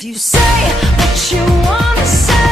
If you say what you wanna say.